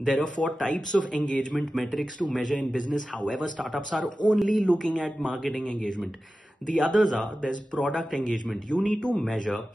There are four types of engagement metrics to measure in business. However, startups are only looking at marketing engagement. The others are there's product engagement. You need to measure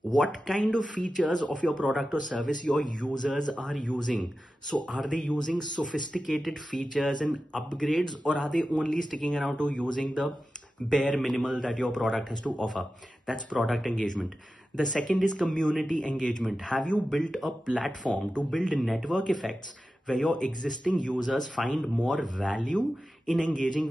what kind of features of your product or service your users are using. So are they using sophisticated features and upgrades or are they only sticking around to using the bare minimal that your product has to offer? That's product engagement. The second is community engagement. Have you built a platform to build network effects where your existing users find more value in engaging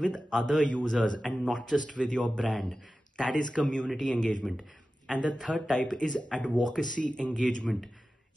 with other users and not just with your brand? That is community engagement. And the third type is advocacy engagement.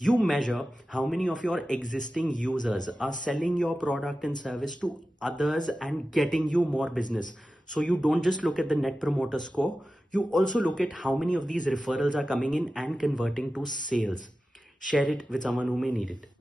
You measure how many of your existing users are selling your product and service to others and getting you more business. So you don't just look at the net promoter score, you also look at how many of these referrals are coming in and converting to sales. Share it with someone who may need it.